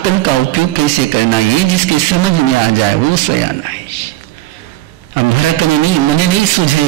अक्कल का उपयोग कैसे करना ये जिसकी समझ में आ जाए, वो सयाना है अब भरा कभी नहीं मैंने नहीं सूझे,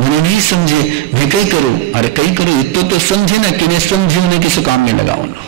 मैंने नहीं समझे मैं कई करूँ, अरे कई करो इतो तो समझे ना कि मैं समझे उन्हें किसी काम में लगाओ ना।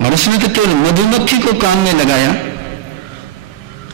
और उसने तो केवल मधुमक्खी को काम में लगाया।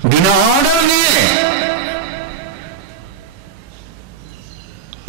बिना ऑर्डर लिए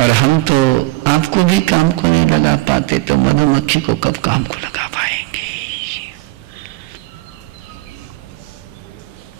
और हम तो आपको भी काम को नहीं लगा पाते तो मधुमक्खी को कब काम को लगा पाएँगे?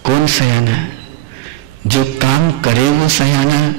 कौन सयाना? जो काम करे वो सयाना,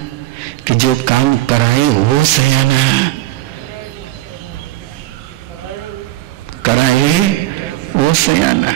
कि जो काम कराए वो सयाना। कराए वो सयाना।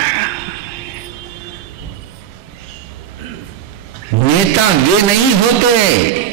नेता वे नहीं होते।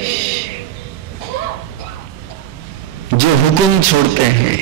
जो हुक्म छोड़ते हैं।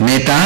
नेता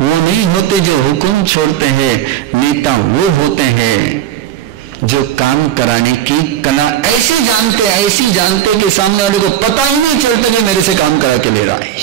वो नहीं होते जो हुक्म छोड़ते हैं। नेता वो होते हैं जो काम कराने की कला ऐसे जानते, ऐसी जानते कि सामने वाले को पता ही नहीं चलता कि मेरे से काम करा के ले रहा है।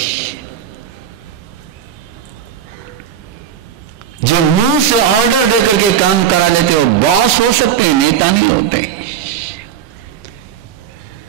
जो मुँह से ऑर्डर देकर के काम करा लेते हो बॉस हो सकते हैं, नेता नहीं होते।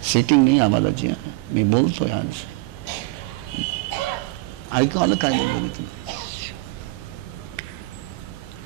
सीटिंग नहीं आवाज़ जी मैं बोल तो याद से। आलं काय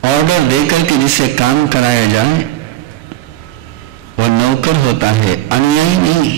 ऑर्डर देकर के जिसे काम कराया जाए, वो नौकर होता है, अनुयायी नहीं।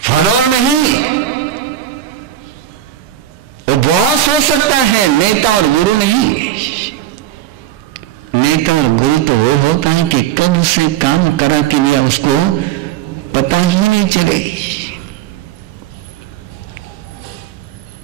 फॉलोअर नहीं। वो बॉस हो सकता है, नेता और गुरु नहीं। नेता और गुरु तो वो होता है कि कब उसे काम करा के लिया, उसको पता ही नहीं चले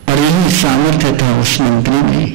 और यही सामर्थ्य था उस मंत्री में।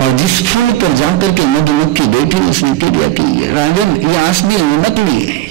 और जिस फूल पर जाकर के मधुमक्खी बैठी, उसने कह दिया कि राजन, ये आसमी है नकली है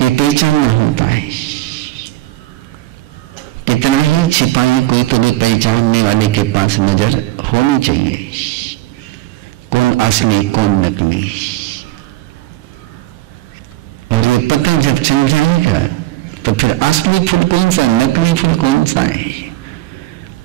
ये पहचानना होता है कितना ही छिपाई कोई तो भी पहचानने वाले के पास नज़र होनी चाहिए। कौन असली कौन नकली। और ये पता जब चल जाएगा तो फिर असली फूल कौन सा है? नकली फूल कौन सा है?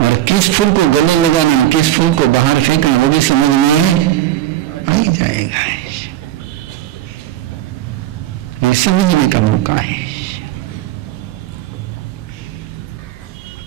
और किस फूल को गले लगाना किस फूल को बाहर फेंकना वो भी समझ में आ जाएगा। ये समझने का मौका है।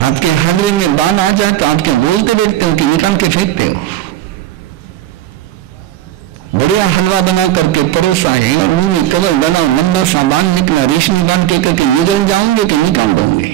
आपके हलवे में बाल आ जाए तो आपके बोलते देखते हो कि निकाल के फेंकते हो। बढ़िया हलवा बना करके परोसा है, और मुँह में कवर बना लंबा सा बाल निकला, रेशमी बाल के करके निकल जाओगे कि निकाल दोगे?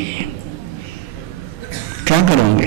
क्या करोगे?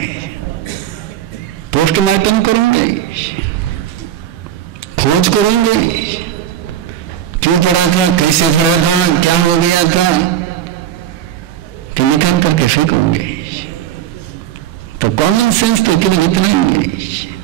पोस्टमार्टम करोगे? खोज करोगे? क्यों पड़ा था? कैसे पड़ा था? क्या हो गया था? कि निकाल करके फेंकोगे? तो कॉमन सेंस तो केवल इतना ही है।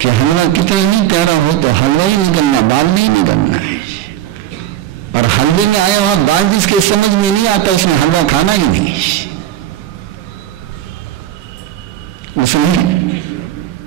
कि हलवा कितना ही प्यारा हो तो हलवा ही निकलना, बाल नहीं निकलना है। और हलवे में आया हुआ बाल जिसके समझ में नहीं आता, उसने हलवा खाना ही नहीं। उसने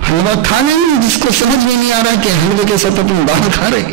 हलवा खाना ही नहीं, जिसको समझ में नहीं आ रहा कि हलवे के साथ तुम बाल खा रहे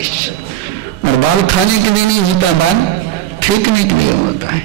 और बाल खाने के लिए नहीं होता बाल, फेंकने के लिए होता है।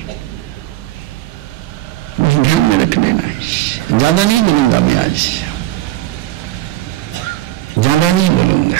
ध्यान में रख लेना है। ज़्यादा नहीं बोलूँगा मैं आज। ज़्यादा नहीं बोलूँगा।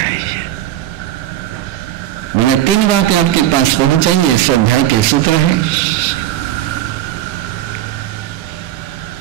मैंने तीन बातें आपके पास पहुंचाई इस अध्याय के सूत्र है।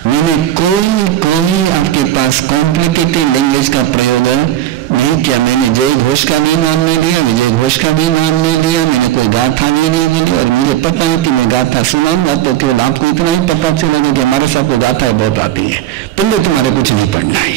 मैंने कोई कोई आपके पास कॉम्प्लिकेटेड लैंग्वेज का प्रयोग नहीं किया। मैंने जय घोष का भी नाम नहीं लिया, विजय घोष का भी नाम नहीं लिया, मैंने कोई गाथा भी नहीं बोली और मुझे पता है कि मैं गाथा सुनाऊँगा तो केवल आपको इतना ही पता चलेगा कि हमारे साथ को गाथा बहुत आती है। पहले तुम्हारे कुछ नहीं पढ़ना है।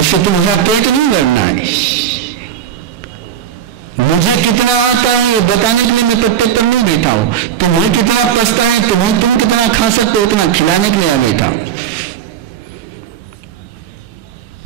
उससे तुम्हारा पेट नहीं भरना है। मुझे कितना आता है ये बताने के लिए मैं पत्ते पर नहीं बैठा हूँ। तुम्हें कितना पसता है, तुम्हें तुम कितना खा सकते हो, उतना खिलाने के लिए बैठा हूँ।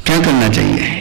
क्या करना चाहिए?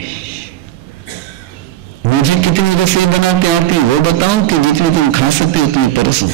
मुझे कितनी रसोई बनाते आती वो बताओ कि जितनी तुम खा सकते हो, उतनी परोसो।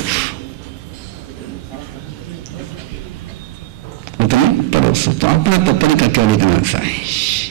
उतनी परोसो। तो अपना तो का क्या सा है?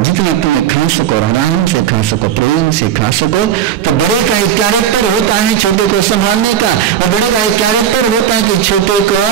जितना तुम्हें खा सको आराम से खा सको प्रेम से खा सको तो बड़े का एक कैरेक्टर होता है छोटे को संभालने का और बड़े का एक कैरेक्टर होता है कि छोटे को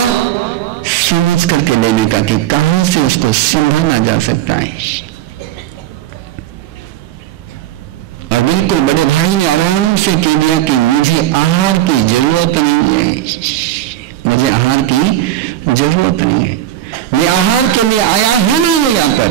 समझ करके लेने का कि कहाँ से उसको संभाला जा सकता है। और बिल्कुल बड़े भाई ने आराम से कह दिया कि मुझे आहार की ज़रूरत नहीं है। मुझे आहार की ज़रूरत नहीं है। मैं आहार के लिए आया ही नहीं यहाँ पर।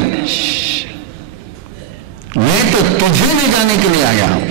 तो तुझे ले जाने के लिए आया हूँ।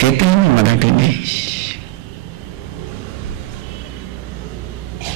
कहते हैं मराठी में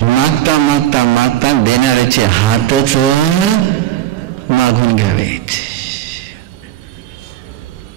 मागता मागता मागता देणाऱ्याचे हातच तो मागून घ्यावेत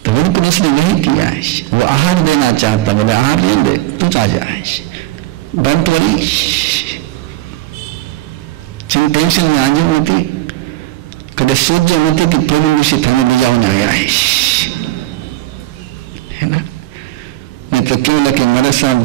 तो बिल्कुल उसने नहीं किया है। वो आहार देना चाहता बोले, आहार नहीं दे, तू आ जाए डोंट तो चिंतेशन में आज होती કદાચ સૂર્ય નથી કે પ્રભુ વિશે તમે બીજાઓને आया है ना मैं तो क्यों लगे मेरे साथ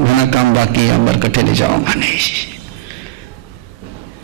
घना काम बाकी अंबर कटे ले जाऊंगा नहीं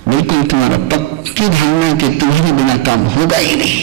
बिल्कुल तुम्हारा पक्की धारणा कि तुम्हारे बिना काम होगा ही नहीं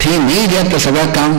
थे नहीं गया तो सगा काम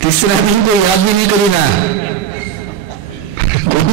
तीसरा दिन कोई याद भी नहीं करी ना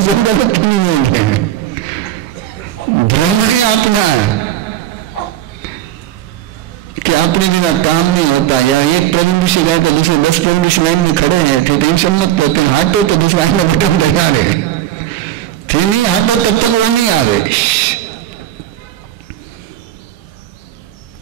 कोई ज़रूरत नहीं है भ्रम है कि अपने बिना काम नहीं होता, या एक प्रवीण ऋषि गए तो दूसरे दस ऋषि लाइन में खड़े हैं थे टेंशन मत लेते हाटो तो दूसरा आने बटन लगा रहे थे नहीं, हाटो तब तक वो नहीं आ रहे।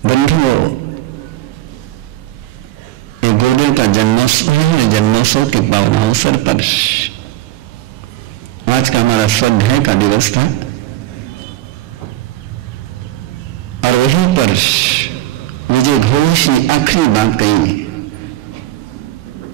बंधुओं गुरुदेव का जन्मोत्सव है, जन्मोत्सव के पावन अवसर पर। आज का हमारा स्वाध्याय का दिवस था। और वहीं पर विजय घोष ने आखिरी बात कही।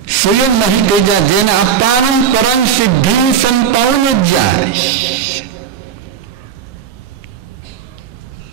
स्वयं नहीं तेजा जैन अपारम परम सिद्धि संपावन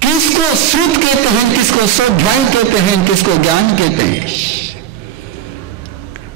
किसको श्रुत कहते हैं, किसको स्वाध्याय कहते हैं, किसको ज्ञान कहते हैं?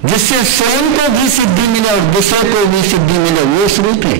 जिससे स्वयं को भी सिद्धि मिले और दूसरे को भी सिद्धि मिले, वो स्वरूप है।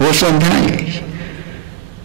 वो स्वाध्याय है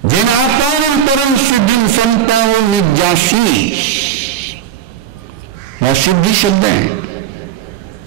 जिन आपान परम सिद्धि संताओं निजासी वह सिद्धि शब्द है।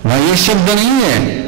वह ये शब्द नहीं है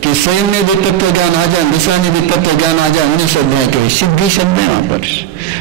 कि स्वयं में भी तत्व ज्ञान आ जाए, दूसरा में भी तत्व ज्ञान आ जाए, अन्य उन्हें स्वाध्याय के सिद्धि शब्द है वहाँ पर।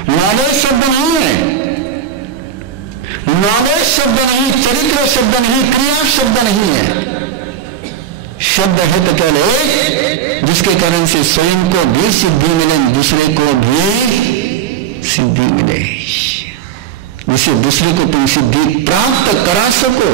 नॉलेज शब्द नहीं है। नॉलेज शब्द नहीं, चरित्र शब्द नहीं, क्रिया शब्द नहीं है। शब्द है तो एक जिसके कारण से स्वयं को भी सिद्धि मिले, दूसरे को भी सिद्धि मिले। जिसे दूसरे को तुम सिद्धि प्राप्त करा सको,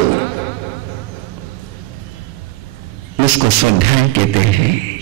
उसको स्वाध्याय कहते हैं,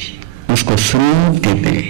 उसको स्वरूप कहते हैं,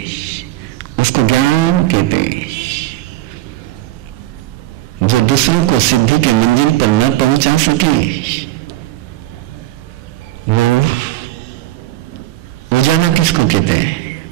उसको ज्ञान कहते हैं। जो दूसरों को सिद्धि के मंजिल पर न पहुँचा सके, वो उजाला किसको कहते हैं?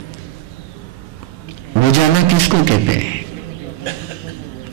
उजाला किसको कहते हैं?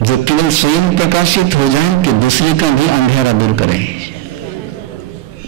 जो केवल स्वयं प्रकाशित हो जाए कि दूसरे का भी अंधेरा दूर करें।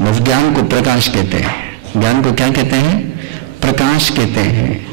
बस ज्ञान को प्रकाश कहते हैं। ज्ञान को क्या कहते हैं? प्रकाश कहते हैं।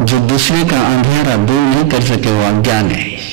जो दूसरे का अंधेरा दूर नहीं कर सके, वो अज्ञान है।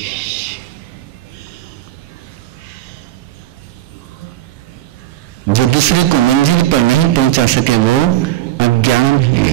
जो दूसरे को मंजिल पर नहीं पहुँचा सके वो अज्ञान है।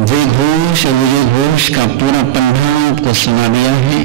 जय घोष और विजय घोष का पूरा पंधा आपको सुना दिया है।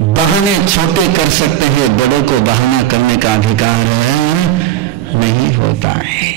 बहाने छोटे कर सकते हैं, बड़ों को बहाना करने का अधिकार नहीं होता है।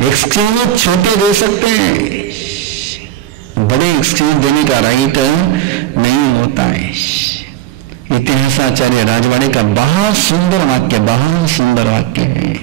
एक्सक्यूज छोटे दे सकते हैं। बड़े एक्सक्यूज देने का राइट नहीं होता है इतिहासाचार्य राजवाड़े का बहुत सुंदर वाक्य, बहुत सुंदर वाक्य है।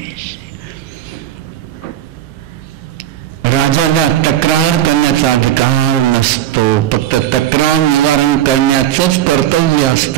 राजाला तक्रार करण्याचा अधिकार नसतो फक्त तक्रार निवारण करण्याचंच कर्तव्य असत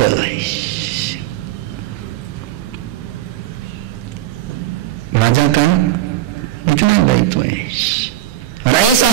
राजा का इतना दायित्व है राय ऐसा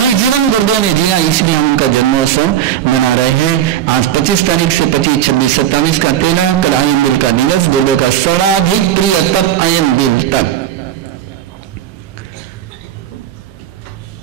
ही गुरुदेव ने जिया इसलिए हम उनका जन्मोत्सव मना रहे हैं। आज 25 तारीख से 25 छब्बीस सत्तावीस का तेरह कल आयन बिल का दिवस गुरुदेव का सर्वाधिक प्रिय तप आयन बिल तक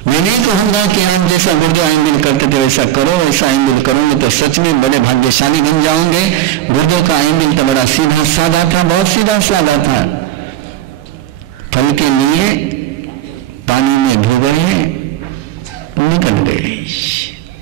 मैं नहीं कहूँगा कि आप जैसा गुरुदेव आयन बिल करते थे, वैसा करो, वैसा आयन बिल करोगे तो सच में बड़े भाग्यशाली बन जाओगे। गुरुदेव का आयन बिल तो बड़ा सीधा साधा था, बहुत सीधा साधा था। फल के लिए पानी में डूबे निकल गए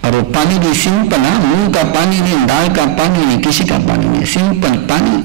और वो पानी भी सिंपल हाँ मुँह का पानी नहीं, दाल का पानी नहीं, किसी का पानी नहीं, सिंपल पानी।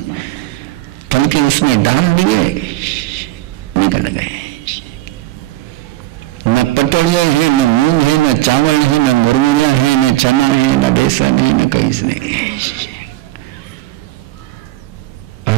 फल के उसमें डाल दिए निकल गए। न पटोड़िया है, न मूंग है, न चावल है, न मुरमुरिया है, न चना है, न बेसन है, न कहीं नहीं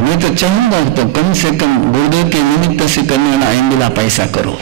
मैं तो चाहूँगा तो कम से कम गुरुदेव के निमित्त से करने वाला आइंदिला पैसा करो।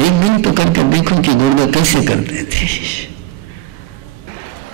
एक दिन तो करके देखो कि गुरुदेव कैसे करते थे।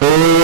ओ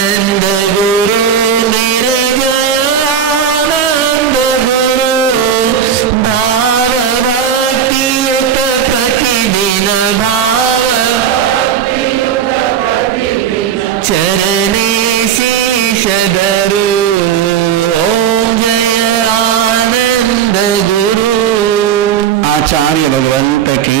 आचार्य भगवंत की।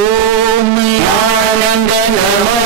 ओम आनंद नमो।